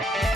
Bye.